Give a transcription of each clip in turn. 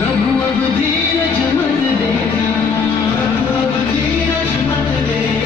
प्रभुव धीरजमनरे अधीरजमनरे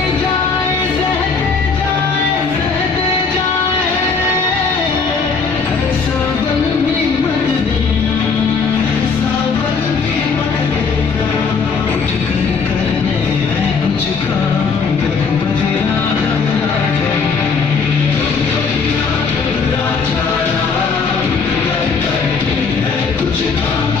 Freedom!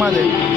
madre.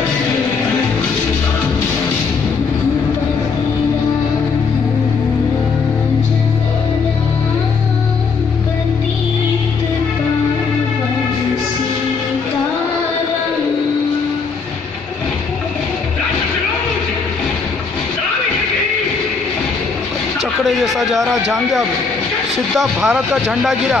आंकड़े जैसा जा रहा जान दे सीधा भारत का झंडा गिरा।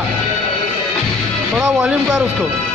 थोड़ा वॉल्यूम कर उसको।